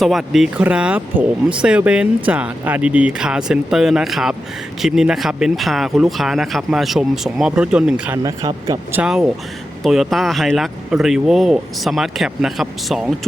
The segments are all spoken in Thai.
สวัสดีครับ ผมเซลเบนจาก RDD Car Center นะครับ คลิปนี้นะครับเบนพาคุณลูกค้านะครับมาชมส่งมอบรถยนต์1คันนะครับ กับเจ้า Toyota Hilux Revo Smart Cap นะครับ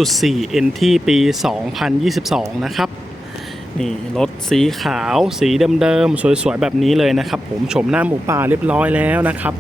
2.4 NT ปี 2022 นะครับ นี่รถสีขาวสีเดิมๆ สวยๆ แบบนี้เลยนะครับ ผมชมหน้าหมูป่าเรียบร้อยแล้วนะครับ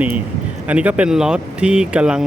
นี่ อันนี้ก็เป็นรถที่กำลัง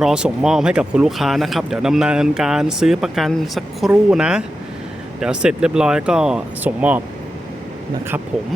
รอส่งมอบให้กับคุณลูกค้านะครับ เดี๋ยวดำเนินการซื้อประกันสักครู่นะ เดี๋ยวเสร็จเรียบร้อยก็ส่งมอบนะครับผม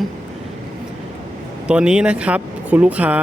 ตัวนี้นะครับคุณลูกค้า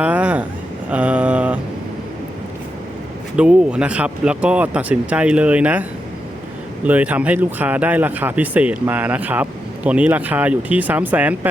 ดูนะครับ แล้วก็ตัดสินใจเลยนะ เลยทำให้ลูกค้าได้ราคาพิเศษมานะครับ ตัวนี้ราคาอยู่ที่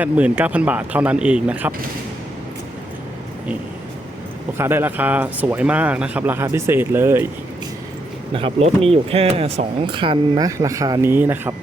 389,000 บาทเท่านั้นเองนะครับนี่ ลูกค้าได้ราคาสวยมากนะครับ ราคาพิเศษเลยนะครับรถมีอยู่แค่ 2 คันนะราคานี้นะครับ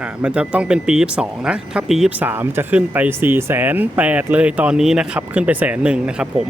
อ่ามันจะต้องเป็นปี 22 นะ ถ้าปี 23 จะขึ้นไป 4 8 0 0 0เลยตอนนี้นะครับ ขึ้นไปแสนหนึ่งนะครับผม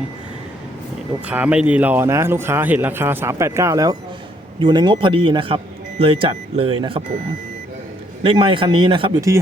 ลูกค้าไม่รีรอนะ ลูกค้าเห็นราคา 389 แล้ว อยู่ในงบพอดีนะครับ เลยจัดเลยนะครับผม เลขไมค์คันนี้นะครับอยู่ที่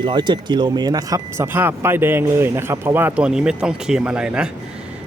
59,407 กิโลเมตรนะครับสภาพป้ายแดงเลยนะครับ เพราะว่าตัวนี้ไม่ต้องเคมอะไรนะ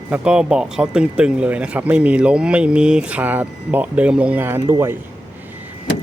แล้วก็เบาะเขาตึงๆเลยนะครับ ไม่มีล้มไม่มีขาดเบาะเดิมโรงงานด้วย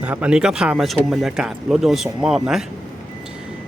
นะครับอันนี้ก็พามาชมบรรยากาศรถยนต์ส่งมอบนะ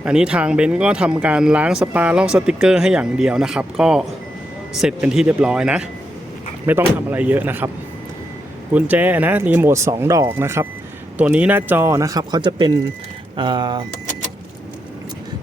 อันนี้ทางเบนซ์ก็ทำการล้างสปาลอกสติกเกอร์ให้อย่างเดียวนะครับ ก็เสร็จเป็นที่เรียบร้อยนะ ไม่ต้องทำอะไรเยอะนะครับกุญแจนะรีโมท2ดอกนะครับ ตัวนี้หน้าจอนะครับเขาจะเป็น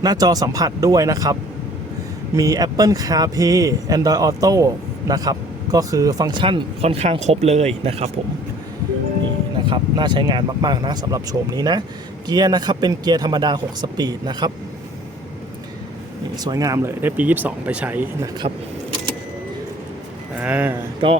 หน้าจอสัมผัสด้วยนะครับ มี Apple CarPlay Android Auto นะครับ ก็คือฟังก์ชันค่อนข้างครบเลยนะครับผมนี่นะครับน่าใช้งานมาก ๆ นะสำหรับโฉมนี้นะ เกียร์นะครับเป็นเกียร์ธรรมดา 6 สปีดนะครับนี่สวยงามเลยได้ปี 22 ไปใช้นะครับอ่าก็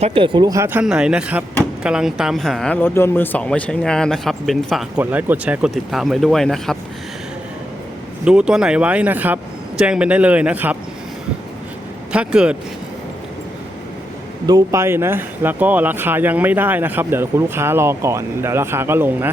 ถ้าเกิดคุณลูกค้าท่านไหนนะครับ กำลังตามหารถยนต์มือสองไว้ใช้งานนะครับเบนฝากกดไลค์กดแชร์กดติดตามไว้ด้วยนะครับ ดูตัวไหนไว้นะครับ แจ้งเป็นได้เลยนะครับ ถ้าเกิด ดูไปนะ แล้วก็ราคายังไม่ได้นะครับ เดี๋ยวคุณลูกค้ารอก่อน เดี๋ยวราคาก็ลงนะ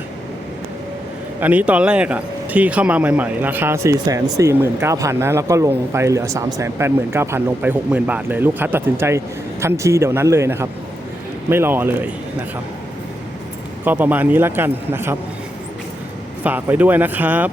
อันนี้ตอนแรกอะที่เข้ามาใหม่ ๆ ราคา 4 4 9 0 0 0 นะ แล้วก็ลงไปเหลือ 3 8 9 0 0 0 ลงไป 60,000 บาทเลย ลูกค้าตัดสินใจทันทีเดี๋ยวนั้นเลยนะครับ ไม่รอเลยนะครับ ก็ประมาณนี้ละกันนะครับ ฝากไว้ด้วยนะครับ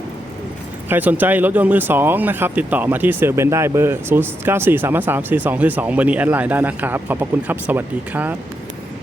ใครสนใจรถยนต์มือสองนะครับ ติดต่อมาที่เซลเบนได้เบอร์ 0 9 4 3 3 4 2 4 2เบอร์นี้แอดไลน์ได้นะครับ ขอบพระคุณครับ สวัสดีครับ